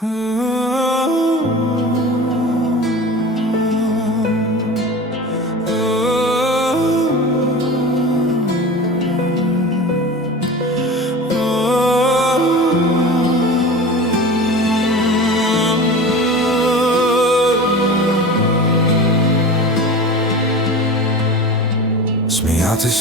Сміятись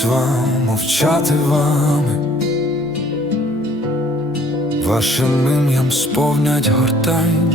вам, мовчати вами, вашим ім'ям сповнять гортань,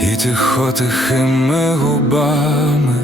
і тихо тихими губами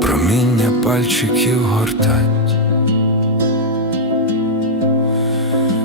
проміння пальчиків гортать,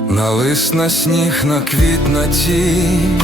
на лист на сніг, на квіт, на тінь.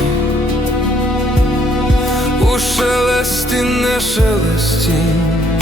У шелесті не шелестінь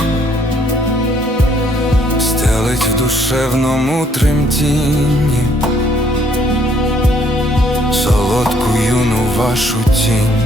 душевному тремтінні солодку юну вашу тінь,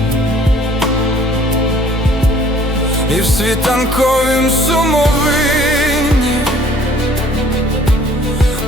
і в світанковім сумовинні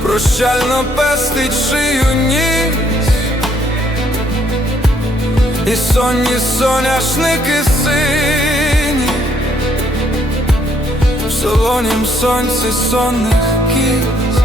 прощально пестить шию ніс. І сонні соняшники сині, в сонці сонних кіт.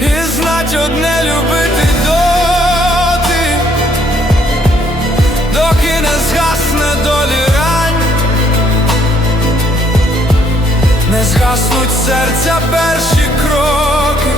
І знать одне любити доти, доки не згасне долі рань, не згаснуть серця перші кроки.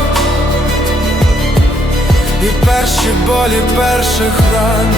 І перші болі перших ран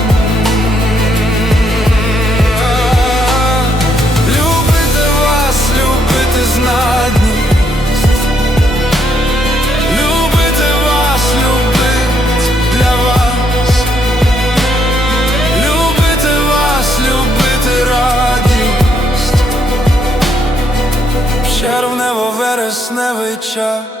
вересневий час